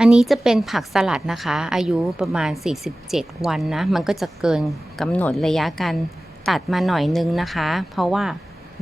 อันนี้จะเป็นผักสลัดนะคะ อายุประมาณ 47 วันนะ มันก็จะเกินกำหนดระยะการตัดมาหน่อยนึงนะคะ เพราะว่า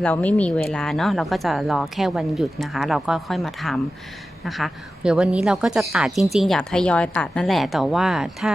เราไม่มีเวลาเนาะเราก็จะรอแค่วันหยุดนะคะ เราก็ค่อยมาทำนะคะ เดี๋ยววันนี้เราก็จะตัดจริง ๆ อยากทยอยตัดนั่นแหละ แต่ว่าถ้า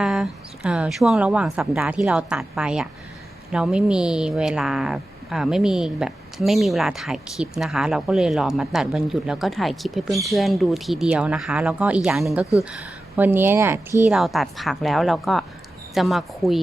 ช่วงระหว่างสัปดาห์ที่เราตัดไปอะ่ะเราไม่มีเวลาไม่มีแบบ ไม่มีเวลาถ่ายคลิปนะคะ เราก็เลยรอมาตัดวันหยุดแล้วก็ถ่ายคลิปให้เพื่อนๆดูทีเดียวนะคะ แล้วก็อีกอย่างหนึ่งก็คือ วันนี้เนี่ยที่เราตัดผักแล้วเราก็จะมาคุย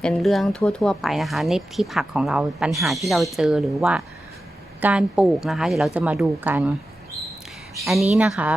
เป็นเรื่องทั่ว ๆ ไปนะคะ ในที่ผักของเราปัญหาที่เราเจอหรือว่าการปลูกนะคะ เดี๋ยวเราจะมาดูกัน อันนี้นะคะ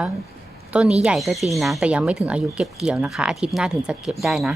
ต้นนี้ใหญ่ก็จริงนะ แต่ยังไม่ถึงอายุเก็บเกี่ยวนะคะ อาทิตย์หน้าถึงจะเก็บได้นะ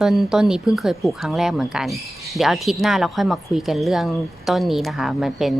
ต้นต้นนี้เพิ่งเคยปลูกครั้งแรกเหมือนกัน เดี๋ยวอาทิตย์หน้าเราค่อยมาคุยกันเรื่องต้นนี้นะคะ มันเป็น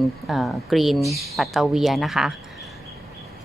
กรีนปัตตาเวียนะคะ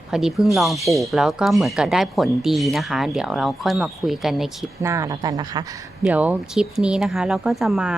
พอดีเพิ่งลองปลูกแล้วก็เหมือนกับได้ผลดีนะคะ เดี๋ยวเราค่อยมาคุยกันในคลิปหน้าแล้วกันนะคะ เดี๋ยวคลิปนี้นะคะ เราก็จะมา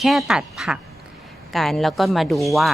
แค่ตัดผักกัน แล้วก็มาดูว่า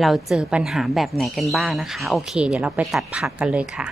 เราเจอปัญหาแบบไหนกันบ้างนะคะ โอเค เดี๋ยวเราไปตัดผักกันเลยค่ะ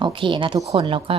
โอเคนะทุกคนแล้วก็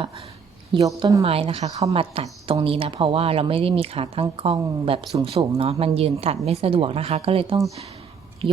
ยกต้นไม้นะคะ เข้ามาตัดตรงนี้นะ เพราะว่าเราไม่ได้มีขาตั้งกล้องแบบสูงๆเนาะมันยืนตัดไม่สะดวกนะคะ ก็เลยต้อง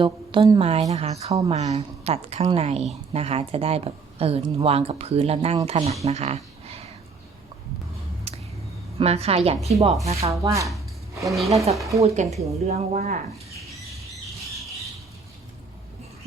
ยกต้นไม้นะคะ เข้ามาตัดข้างในนะคะ จะได้แบบเออวางกับพื้นแล้วนั่งถนัดนะคะ มาค่ะอย่างที่บอกนะคะว่า วันนี้เราจะพูดกันถึงเรื่องว่า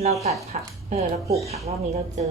เราตัดผักเออเราปลูกผักรอบนี้เราเจอ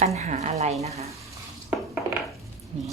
ปัญหาอะไรนะคะ นี่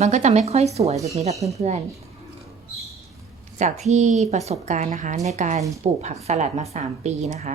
มันก็จะไม่ค่อยสวยแบบนี้แหละเพื่อนๆ จากที่ประสบการณ์นะคะ ในการปลูกผักสลัดมา 3 ปีนะคะ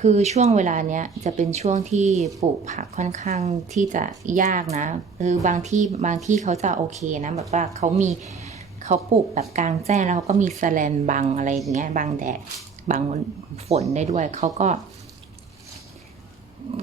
คือช่วงเวลาเนี้ยจะเป็นช่วงที่ปลูกผักค่อนข้างที่จะยากนะ คือบางที่บางที่เขาจะโอเคนะแบบว่าเขามีเขาปลูกแบบกลางแจ้งแล้วเขาก็มีแสแลนบังอะไรอย่างเงี้ยบังแดดบังฝนได้ด้วยเขาก็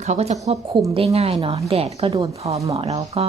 เขาก็จะควบคุมได้ง่ายเนาะแดดก็โดนพอเหมาะแล้วก็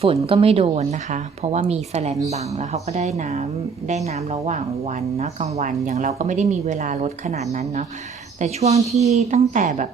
ฝนก็ไม่โดนนะคะ เพราะว่ามีแสแลมบังแล้วเขาก็ได้น้ำได้น้ำระหว่างวันนะกลางวันอย่างเราก็ไม่ได้มีเวลาลดขนาดนั้นเนาะแต่ช่วงที่ตั้งแต่แบบ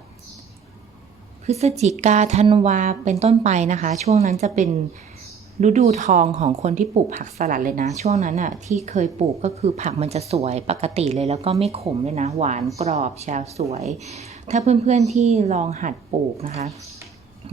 พฤศจิกาธันวาเป็นต้นไปนะคะ ช่วงนั้นจะเป็น ฤดูทองของคนที่ปลูกผักสลัดเลยนะ ช่วงนั้นอะที่เคยปลูกก็คือผักมันจะสวยปกติเลยแล้วก็ไม่ขมเลยนะ หวานกรอบชาวสวย ถ้าเพื่อนๆที่ลองหัดปลูกนะคะ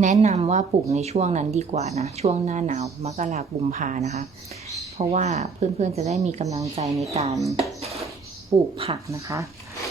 แนะนำว่าปลูกในช่วงนั้นดีกว่านะ ช่วงหน้าหนาวมกรากุมภานะคะ เพราะว่าเพื่อนๆจะได้มีกำลังใจในการปลูกผักนะคะ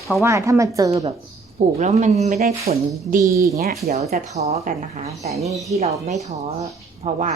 เพราะว่าถ้ามาเจอแบบปลูกแล้วมันไม่ได้ผลดีอย่างเงี้ยเดี๋ยวจะท้อกันนะคะ แต่นี่ที่เราไม่ท้อเพราะว่า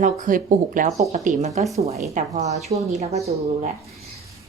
เราเคยปลูกแล้วปกติมันก็สวย แต่พอช่วงนี้เราก็จะรู้แล้ว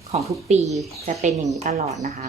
ของทุกปีจะเป็นอย่างนี้ตลอดนะคะ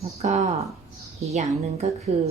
แล้วก็อีกอย่างหนึ่งก็คือ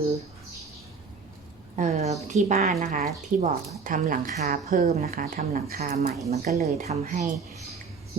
เอ่อที่บ้านนะคะ ที่บอกทำหลังคาเพิ่มนะคะทำหลังคาใหม่ มันก็เลยทำให้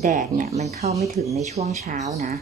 แดดเนี่ยมันเข้าไม่ถึงในช่วงเช้านะ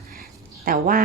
แต่ว่า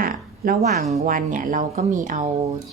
ระหว่างวันเนี่ยเราก็มีเอา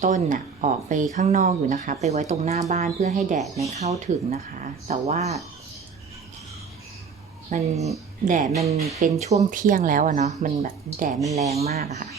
ต้นน่ะออกไปข้างนอกอยู่นะคะ ไปไว้ตรงหน้าบ้านเพื่อให้แดดมันเข้าถึงนะคะ แต่ว่ามันแดดมันเป็นช่วงเที่ยงแล้วอะเนาะมันแบบแดดมันแรงมากอะค่ะ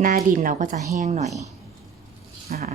หน้าดินเราก็จะแห้งหน่อยนะคะ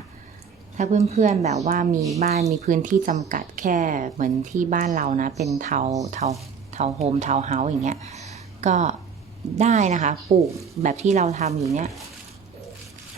ถ้าเพื่อนๆแบบว่ามีบ้านมีพื้นที่จำกัดแค่เหมือนที่บ้านเรานะ เป็นเทาเทาเทาโฮมเทาเฮาส์อย่างเงี้ย ก็ ได้นะคะ ปลูกแบบที่เราทำอยู่เนี้ย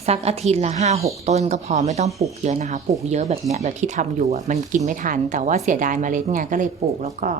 สักอาทิตย์ละห้าหกต้นก็พอไม่ต้องปลูกเยอะนะคะ ปลูกเยอะแบบเนี้ยแบบที่ทำอยู่อะมันกินไม่ทัน แต่ว่าเสียดายเมล็ดไงก็เลยปลูกแล้วก็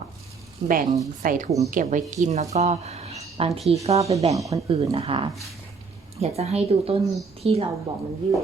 แบ่งใส่ถุงเก็บไว้กิน แล้วก็บางทีก็ไปแบ่งคนอื่นนะคะอยากจะให้ดูต้นที่เราบอกมันยืด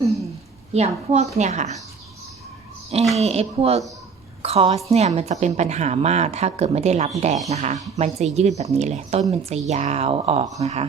ออย่างพวกเนี่ยค่ะไอ้ไอ้พวก คอสเนี่ยมันจะเป็นปัญหามากถ้าเกิดไม่ได้รับแดดนะคะ มันจะยืดแบบนี้เลย ต้นมันจะยาวออกนะคะ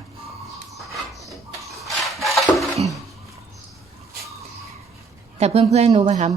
แต่เพื่อนๆรู้ไหมคะ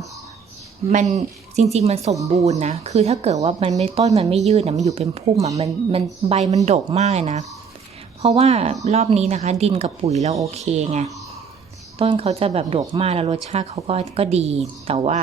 มันจริง ๆ มันสมบูรณ์นะ คือถ้าเกิดว่ามันไม่ต้นมันไม่ยืดนะมันอยู่เป็นพุ่มอะมันมันใบมันดกมากเลยนะ เพราะว่ารอบนี้นะคะ ดินกับปุ๋ยเราโอเคไงต้นเขาจะแบบดกมากแล้วรสชาติเขาก็ก็ดี แต่ว่า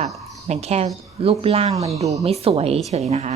มันแค่รูปร่างมันดูไม่สวยเฉยนะคะ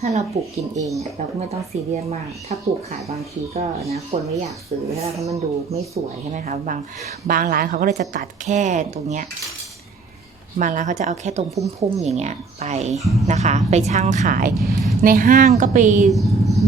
ถ้าเราปลูกกินเองเนี่ยเราก็ไม่ต้องซีเรียสมาก ถ้าปลูกขายบางทีก็นะคนไม่อยากซื้อถ้ามันดูไม่สวยใช่ไหมคะบางบางร้านเขาก็เลยจะตัดแค่ตรงเนี้ยบางร้านเขาจะเอาแค่ตรงพุ่มๆอย่างเงี้ยไปนะคะ ไปช่างขาย ในห้างก็ไป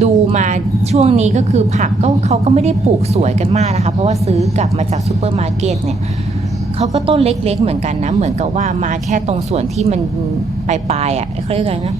ดูมาช่วงนี้ก็คือผักก็เขาก็ไม่ได้ปลูกสวยกันมากนะคะ เพราะว่าซื้อกลับมาจากซูเปอร์มาร์เก็ตเนี่ย เขาก็ต้นเล็ก ๆ เหมือนกันนะ เหมือนกับว่ามาแค่ตรงส่วนที่มันปลายๆอะเขาเรียกอะไรนะ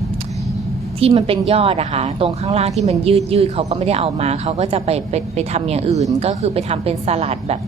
ที่มันเป็นยอดอะค่ะตรงข้างล่างที่มันยืดยืดๆเขาก็ไม่ได้เอามา เขาก็จะไปไปไปทำอย่างอื่น ก็คือไปทำเป็นสลัดแบบ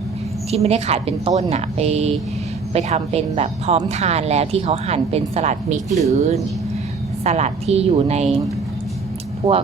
ที่ไม่ได้ขายเป็นต้นอะไปไปทำเป็นแบบพร้อมทานแล้วที่เขาหั่นเป็นสลัดมิกหรือสลัดที่อยู่ในพวก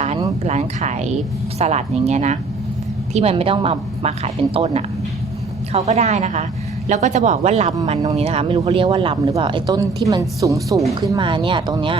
ร้านร้านขายสลัดอย่างเงี้ยนะ ที่มันไม่ต้องมามาขายเป็นต้นอะ เขาก็ได้นะคะ แล้วก็จะบอกว่าลำมันตรงนี้นะคะ ไม่รู้เขาเรียกว่าลำหรือเปล่าไอ้ต้นที่มันสูงสูงขึ้นมาเนี่ย ตรงเนี้ย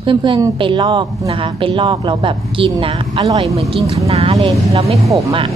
เพื่อนๆไปลอกนะคะ เป็นลอกแล้วแบบกินนะอร่อยเหมือนกินคะน้าเลยแล้วไม่ขมอะ่ะ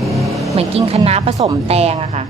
เหมือนกินคะน้าผสมแตงอะค่ะ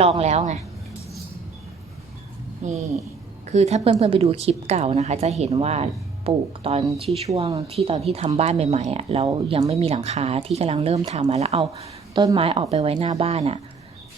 ลองแล้วไงนี่คือถ้าเพื่อนๆไปดูคลิปเก่านะคะ จะเห็นว่าปลูกตอนที่ช่วงที่ตอนที่ทำบ้านใหม่ๆอะ่ะแล้วยังไม่มีหลังคาที่กำลังเริ่มทำมาแล้วเอาต้นไม้ออกไปไว้หน้าบ้านอะ่ะ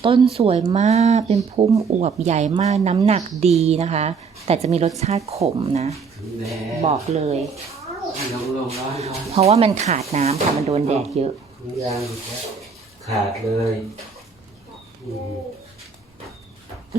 ต้นสวยมากเป็นพุ่มอวบใหญ่มากน้ำหนักดีนะคะ แต่จะมีรสชาติขมนะแดดบอกเลยลงลงร้อนร้อนเพราะว่ามันขาดน้ำค่ะมันโดนแดดเยอะทุกอย่างขาดเลยอืม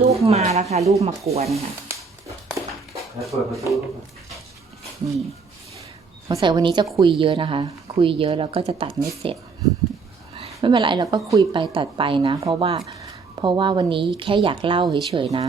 ลูกมาแล้วค่ะ ลูกมากวนค่ะแล้วเปิดประตูเข้ามานี่สงสัยวันนี้จะคุยเยอะนะคะ คุยเยอะแล้วก็จะตัดไม่เสร็จ ไม่เป็นไรเราก็คุยไปตัดไปนะ เพราะว่าเพราะว่าวันนี้แค่อยากเล่าเฉยๆนะ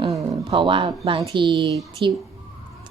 เออเพราะว่าบางทีที่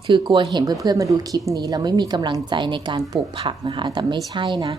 คือกลัวเห็นเพื่อนๆมาดูคลิปนี้แล้วไม่มีกำลังใจในการปลูกผักนะคะ แต่ไม่ใช่นะ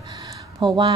เพราะว่า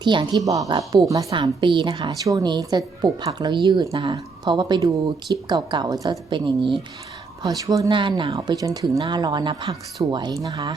ที่อย่างที่บอกอะปลูกมาสามปีนะคะ ช่วงนี้จะปลูกผักแล้วยืดนะคะ เพราะว่าไปดูคลิปเก่าๆจะเป็นอย่างนี้ พอช่วงหน้าหนาวไปจนถึงหน้าร้อนนะผักสวยนะคะ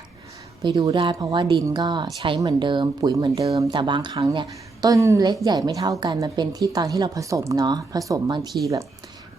ไปดูได้เพราะว่าดินก็ใช้เหมือนเดิม ปุ๋ยเหมือนเดิม แต่บางครั้งเนี่ย ต้นเล็กใหญ่ไม่เท่ากันมันเป็นที่ตอนที่เราผสมเนาะผสมบางทีแบบ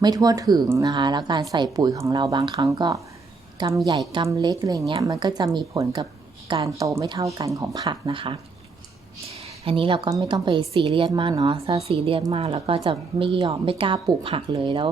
ไม่ทั่วถึงนะคะ แล้วการใส่ปุ๋ยของเราบางครั้งก็กำใหญ่กำเล็กอะไรเงี้ยมันก็จะมีผลกับการโตไม่เท่ากันของผักนะคะ อันนี้เราก็ไม่ต้องไปซีเรียสมากเนาะถ้าซีเรียสมากแล้วก็จะไม่ยอมไม่กล้าปลูกผักเลยแล้ว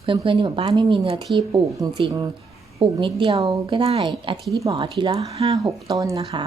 เพื่อนๆที่แบบบ้านไม่มีเนื้อที่ปลูกจริงๆ ปลูกนิดเดียวก็ได้ อาทิตย์ที่บอกอาทิตย์ละห้าหกต้นนะคะ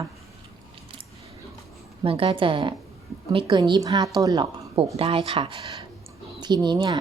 มันก็จะไม่เกินยี่ห้าต้นหรอกปลูกได้ค่ะ ทีนี้เนี่ย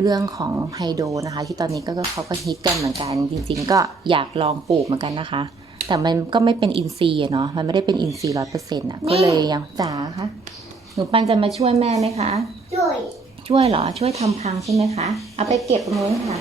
เรื่องของไฮโดรนะคะ ที่ตอนนี้ก็ก็เขาก็ฮิตกันเหมือนกันจริง ๆ ก็อยากลองปลูกเหมือนกันนะคะ แต่มันก็ไม่เป็นอินทรีย์อะเนาะมันไม่ได้เป็นอินทรีย์ร้อยเปอร์เซ็นต์อะก็เลยยังจ๋าคะหนูปันจะมาช่วยแม่ไหมคะ ช่วย ช่วยเหรอช่วยทำพังใช่ไหมคะ เอาไปเก็บตรงนู้นค่ะ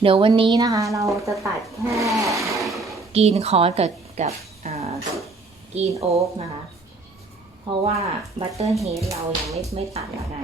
เดี๋ยววันนี้นะคะ เราจะตัดแค่กรีนคอร์สกับกับกรีนโอ๊กนะคะ เพราะว่าบัตเตอร์เฮดเรายังไม่ไม่ตัดแล้วกัน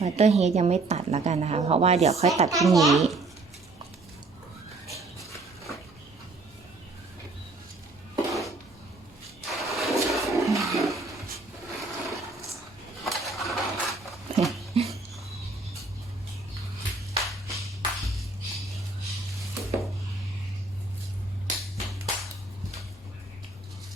บัตเตอร์เฮดยังไม่ตัดแล้วกันนะคะ เพราะว่าเดี๋ยวค่อยตัดพรุ่งนี้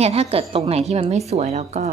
เนี่ยถ้าเกิดตรงไหนที่มันไม่สวยแล้วก็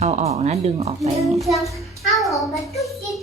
เอาออกนะ ดึงออกไปเนี่ยสองเอาออกมันก็กิน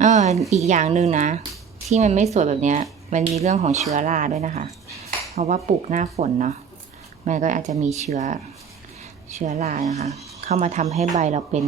เอออีกอย่างหนึ่งนะ ที่มันไม่สวยแบบเนี้ย มันมีเรื่องของเชื้อราด้วยนะคะ เพราะว่าปลูกหน้าฝนเนาะมันก็อาจจะมีเชื้อเชื้อรานะคะ เข้ามาทำให้ใบเราเป็น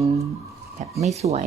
แบบไม่สวย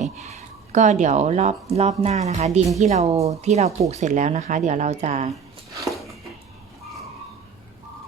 ก็เดี๋ยวรอบรอบหน้านะคะ ดินที่เราที่เราปลูกเสร็จแล้วนะคะ เดี๋ยวเราจะ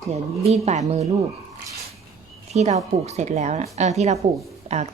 เดี๋ยวบีดฝ่ามือลูก ที่เราปลูกเสร็จแล้วนะเออที่เราปลูก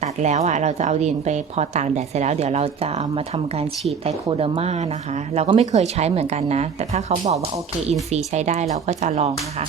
ตัดแล้วอะ เราจะเอาดินไปพอตากแดดเสร็จแล้ว เดี๋ยวเราจะเอามาทำการฉีดไตโคเดอร์มานะคะ เราก็ไม่เคยใช้เหมือนกันนะ แต่ถ้าเขาบอกว่าโอเคอินซีใช้ได้เราก็จะลองนะคะ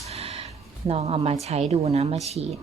ลองเอามาใช้ดูนะมาฉีด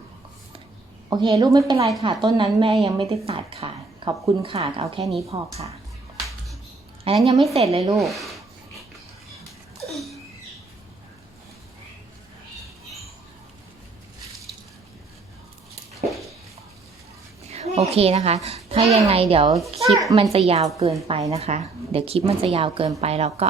โอเค ลูกไม่เป็นไรค่ะ ต้นนั้นแม่ยังไม่ได้ตัดค่ะ ขอบคุณค่ะ เอาแค่นี้พอค่ะ อันนั้นยังไม่เสร็จเลยลูก โอเคนะคะ ถ้ายังไงเดี๋ยวคลิปมันจะยาวเกินไปนะคะ เดี๋ยวคลิปมันจะยาวเกินไปแล้วก็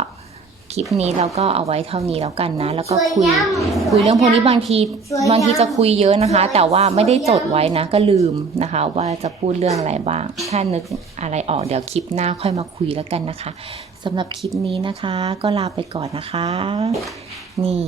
คลิปนี้เราก็เอาไว้เท่านี้แล้วกันนะ แล้วก็คุยคุยเรื่องพวกนี้บางทีบางทีจะคุยเยอะนะคะ แต่ว่าไม่ได้จดไว้นะ ก็ลืมนะคะ ว่าจะพูดเรื่องอะไรบ้าง ถ้านึกอะไรออกเดี๋ยวคลิปหน้าค่อยมาคุยแล้วกันนะคะสำหรับคลิปนี้นะคะ ก็ลาไปก่อนนะคะ นี่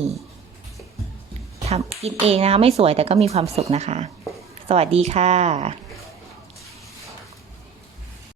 ทำกินเองนะคะไม่สวยแต่ก็มีความสุขนะคะ สวัสดีค่ะ